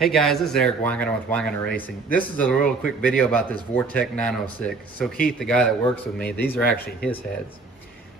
Hey guys, this is Eric Weingartner with Weingartner Racing. This is a real quick video about this Vortec 906. So Keith, the guy that works with me, these are actually his heads.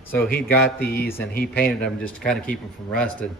So he got these and he painted them just to kind of keep them from rusted.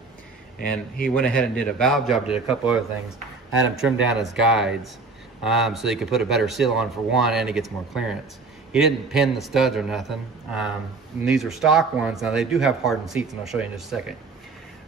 And he went ahead and did a valve job, did a couple other things, had them trimmed down his guides um, so he could put a better seal on for one and he gets more clearance. He didn't pin the studs or nothing. Um, these are stock ones. Now they do have hardened seats and I'll show you in just a second.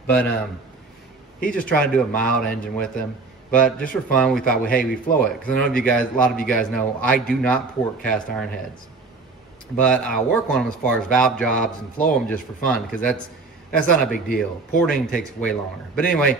But um, he's just trying to do a mild engine with them. But just for fun, we thought, well, hey, we flow it. Because I know you guys, a lot of you guys know, I do not port cast iron heads. But I work on them as far as valve jobs and flow them just for fun because that's that's not a big deal. Porting takes way longer. But anyway,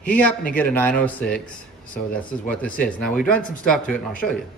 he happened to get a 906. So this is what this is. Now we've done some stuff to it and I'll show you.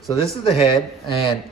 So this is the head and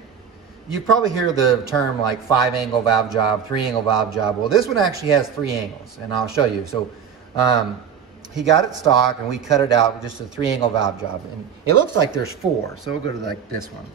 you probably hear the term like five angle valve job, three angle valve job. Well, this one actually has three angles and I'll show you. So um, he got it stock and we cut it out with just a three angle valve job. And it looks like there's four. So we'll go to like this one.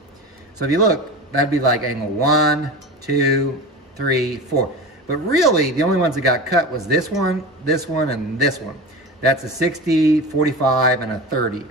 So if you look, that'd be like angle one, two, three, four. But really the only ones that got cut was this one, this one, and this one. That's a 60, 45, and a 30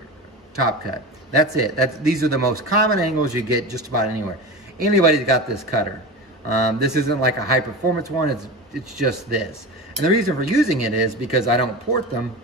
top cut. That's it. That's These are the most common angles you get just about anywhere. Anybody's got this cutter. Um, this isn't like a high performance one, it's, it's just this. And the reason for using it is because I don't port them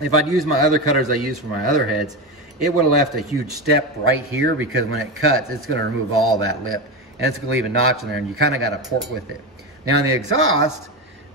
if I'd used my other cutters I use for my other heads, it would have left a huge step right here because when it cuts, it's gonna remove all that lip and it's gonna leave a notch in there and you kinda gotta port with it. Now in the exhaust,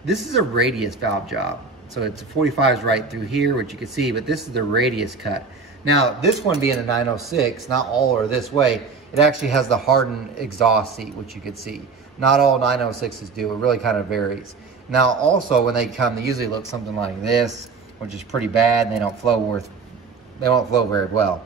this is a radius valve job. So it's 45s right through here, which you can see, but this is the radius cut. Now, this one being a 906, not all are this way, it actually has the hardened exhaust seat, which you can see. Not all 906s do, it really kind of varies. Now, also, when they come, they usually look something like this, which is pretty bad, and they don't flow worth, they don't flow very well.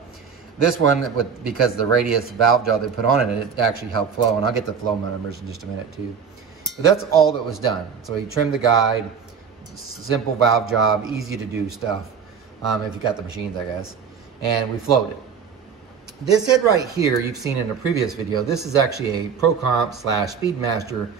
This one, with because the radius valve job they put on it, it actually helped flow, and I'll get the flow numbers in just a minute too. But that's all that was done. So he trimmed the guide, simple valve job, easy to do stuff, um, if you got the machines, I guess. And we flowed it. This head right here, you've seen in a previous video, this is actually a ProComp slash Speedmaster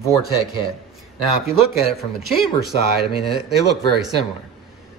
Vortec head. Now, if you look at it from the chamber side, I mean, they look very similar.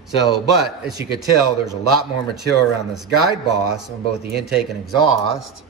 So, but as you could tell, there's a lot more material around this guide boss on both the intake and exhaust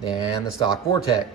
than the stock Vortec.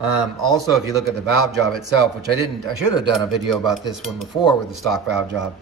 Um, also, if you look at the valve job itself, which I didn't, I should have done a video about this one before with the stock valve job,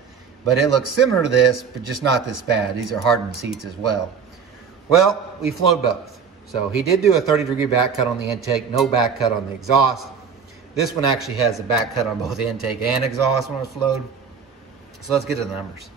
but it looks similar to this, but just not this bad. These are hardened seats as well. Well, we flowed both. So he did do a 30 degree back cut on the intake, no back cut on the exhaust. This one actually has a back cut on both the intake and exhaust when it's flowed. So let's get to the numbers.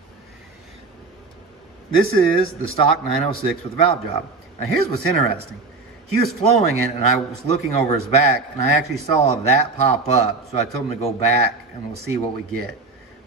This is the stock 906 with the valve job. Now here's what's interesting. He was flowing it and I was looking over his back and I actually saw that pop up. So I told him to go back and we'll see what we get.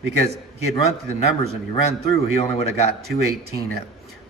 Because he had run through the numbers and he ran through, he only would have got 218 at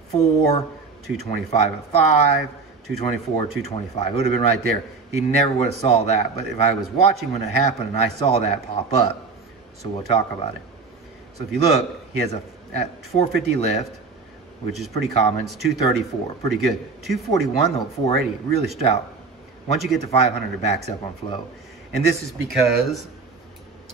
4, 225 at 5, 224, 225. It would have been right there. He never would have saw that. But if I was watching when it happened and I saw that pop up, so we'll talk about it. So if you look, he has a at 450 lift, which is pretty common. It's 234, pretty good. 241 though, 480, really stout. Once you get to 500, it backs up on flow. And this is because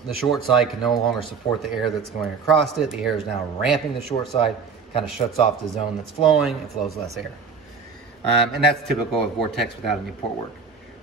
the short side can no longer support the air that's going across it. The air is now ramping the short side, kind of shuts off the zone that's flowing, it flows less air. Um, and that's typical of Vortecs without any port work.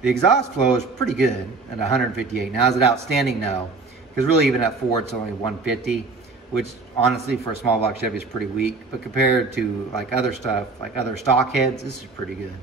The exhaust flow is pretty good at 158. Now, is it outstanding? No. Because really, even at 4, it's only 150 which honestly for a small block Chevy is pretty weak, but compared to like other stuff, like other stock heads, this is pretty good.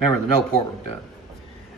Remember the no port work done.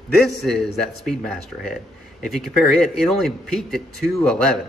This is that Speedmaster head. If you compare it, it only peaked at 211.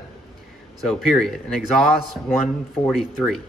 So period. An exhaust 143.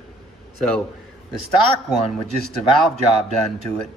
So the stock one with just a valve job done to it,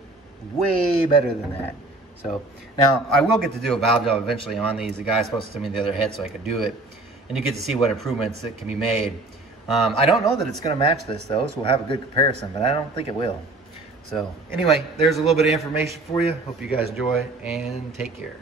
way better than that. So now I will get to do a valve job eventually on these. The guy's supposed to send me the other head so I could do it and you get to see what improvements that can be made. Um, I don't know that it's going to match this though, so we'll have a good comparison, but I don't think it will. So anyway, there's a little bit of information for you. Hope you guys enjoy and take care.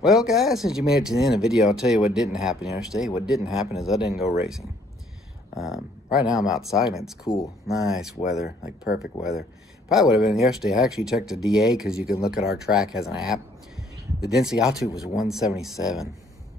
Well, guys, since you made it to the end of the video, I'll tell you what didn't happen yesterday. What didn't happen is I didn't go racing. Um, right now I'm outside and it's cool. Nice weather, like perfect weather. Probably would have been yesterday. I actually checked the DA because you can look at our track as an app. The density altitude was 177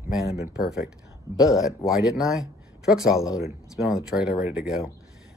man, it'd been perfect. But why didn't I? Truck's all loaded. It's been on the trailer ready to go.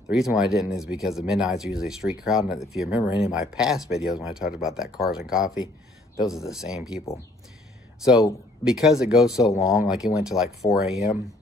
The reason why I didn't is because the midnight's are usually street crowd. And if you remember any of my past videos when I talked about that cars and coffee, those are the same people. So because it goes so long, like it went to like 4 a.m.,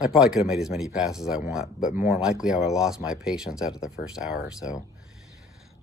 I probably could have made as many passes as I want, but more likely I would have lost my patience after the first hour or so.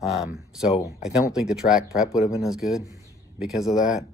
Um, so I don't think the track prep would have been as good because of that,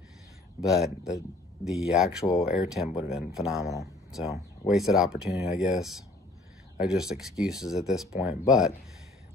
but the the actual air temp would have been phenomenal. So wasted opportunity, I guess. I just excuses at this point, but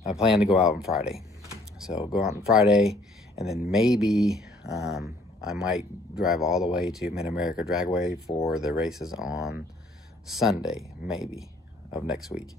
I plan to go out on Friday. So go out on Friday, and then maybe um, I might drive all the way to Mid America Dragway for the races on Sunday, maybe of next week,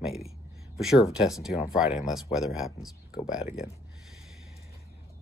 maybe for sure for testing tune on Friday unless weather happens go bad again.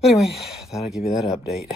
Anyway, thought I'd give you that update.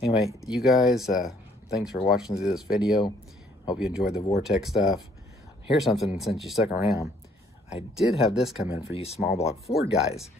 Anyway, you guys, uh, thanks for watching this video. Hope you enjoyed the Vortecs stuff. Here's something since you stuck around. I did have this come in for you small block Ford guys.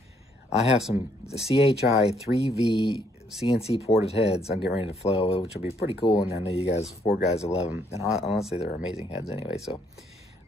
I have some CHI 3V CNC ported heads I'm getting ready to flow, which will be pretty cool. And I know you guys, Ford guys, will love them. And honestly, they're amazing heads anyway. So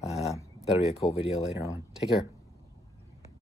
uh, that'll be a cool video later on. Take care.